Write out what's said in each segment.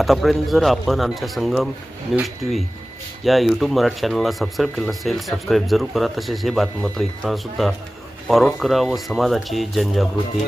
आतापर्यंत जर आपण आमच्या संगम न्यूज टी व्ही या यूट्यूब मराठी चॅनलला सबस्क्राईब केलं नसेल सबस्क्राईब जरूर करा. तसेच हे बातमीपत्र इतरांनासुद्धा फॉरवर्ड करा व समाजाची जनजागृती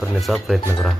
करण्याचा प्रयत्न करा.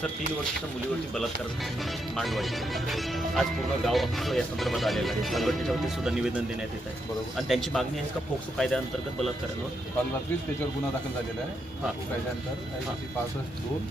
सर तीन वर्षाच्या मुलीवरती बलात्कार मांडवायचे आज पूर्ण गाव या संदर्भात आलेलं आहे. संघटनेच्या वतीने सुद्धा निवेदन देण्यात येत आहे. बरोबर. आणि त्यांची मागणी आहे का फोक्सो कायद्याअंतर्गत बलात्कारांवर? काल रात्रीच त्याच्यावर गुन्हा दाखल झालेला आहे. हां. कायद्यानंतर आयसीसी पासष्ट दोन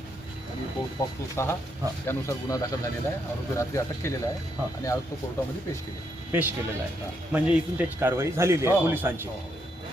आणि पोस्ट पॉक्सो सहा त्यानुसार गुन्हा दाखल झालेला आहे. आरोपी रात्री अटक केलेला आहे आणि आज तो कोर्टामध्ये पेश केलेला आहे. पेश केलेला आहे. म्हणजे इथून त्याची कारवाई झालेली आहे हो, पोलिसांची. हो.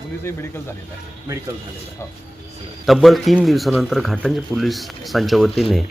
मुलीचंही मेडिकल झालेलं आहे. मेडिकल झालेलं आहे. हो. तब्बल तीन दिवसानंतर घाटंजी पोलिसांच्या वतीने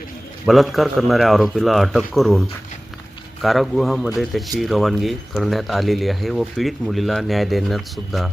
बलात्कार करणाऱ्या आरोपीला अटक करून कारागृहामध्ये त्याची रवानगी करण्यात आलेली आहे व पीडित मुलीला न्याय देण्यात सुद्धा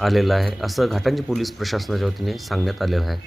आलेला आहे असं घाटंजी पोलीस प्रशासनाच्या वतीने सांगण्यात आलेलं आहे.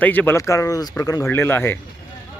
ताई जे बलात्कार प्रकरण घडलेलं आहे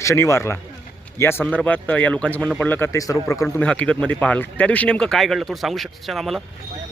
शनिवारला या संदर्भात या लोकांचं म्हणणं पडलं का ते सर्व प्रकरण तुम्ही हकीकतमध्ये पाहाल? त्या दिवशी नेमकं काय घडलं? थोडं सांगू शकता आम्हाला?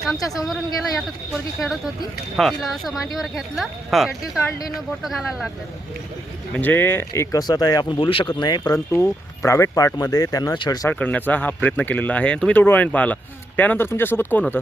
आमच्या समोरून गेलं यात पोरगी खेळत होती. हा. तिला असं मांडीवर हा. घेतलं चड्डी काढली बोट घालायला लागलं. म्हणजे एक कसं आता हे आपण बोलू शकत नाही परंतु प्रायव्हेट पार्टमध्ये त्यांना छेडछाड करण्याचा हा प्रयत्न केलेला आहे. आणि तुम्ही तो डोळ्याने पाहिला. त्यानंतर तुमच्यासोबत कोण होतं?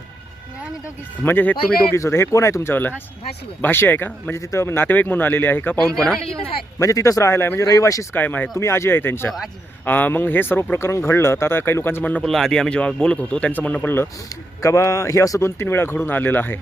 म्हणजे हे तुम्ही दोघीच होते हे कोण आहे तुमच्यावाला. भाषी. आहे. का? म्हणजे तिथं नातेवाईक म्हणून आलेले आहे का? नाही. म्हणजे तिथंच राहायला आहे. म्हणजे रहिवाशीच कायम आहे. तुम्ही आजी आहे त्यांच्या. हो, मग हे सर्व प्रकरण घडलं. तर आता काही लोकांचं म्हणणं पडलं. आधी आम्ही जेव्हा बोलत होतो त्यांचं म्हणणं पडलं. का बा हे असं दोन तीन वेळा घडून आलेलं आहे.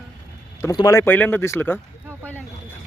तर मग तुम्हाला हे पहिल्यांदा दिसलं का? हो,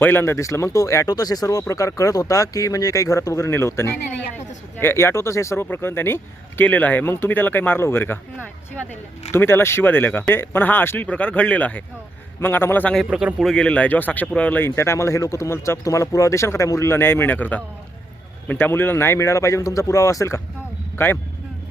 पहिल्यांदा दिसलं. मग तो ॲटोतच हे सर्व प्रकार कळत होता की म्हणजे काही घरात वगैरे नेलं होतं नाही त्यांनी. या- ॲटोतच हे सर्व प्रकरण त्यांनी केलेलं आहे. मग तुम्ही त्याला काही मारलं वगैरे का? नाही शिवा दिल्या तुम्ही त्याला शिवा दिल्या का? ते पण हा अश्लील प्रकार घडलेला आहे. हो. मग आता मला सांगा हे प्रकरण पुढे गेलेलं आहे. जेव्हा साक्ष पुराव्याला येईल त्या टायमाला हे लोक तुम्हाला तुम्हाला पुरावा देशाल का त्या मुलीला न्याय मिळण्याकरता? हो, पण त्या मुलीला न्याय मिळाला पाहिजे म्हणून तुमचा पुरावा असेल का? हो. कायम.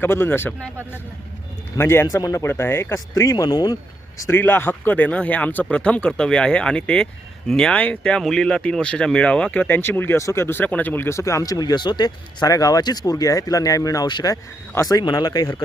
का बदलून जाशाल? नाही बदलत नाही. म्हणजे यांचं म्हणणं पडत आहे का स्त्री म्हणून स्त्रीला हक्क देणं हे आमचं प्रथम कर्तव्य आहे आणि ते न्याय त्या मुलीला तीन वर्षाच्या मिळावा किंवा त्यांची मुलगी असो किंवा दुसऱ्या कोणाची मुलगी असो किंवा आमची मुलगी असो ते साऱ्या गावाचीच पोरगी आहे तिला न्याय मिळणं आवश्यक आहे असंही म्हणायला काही हरकत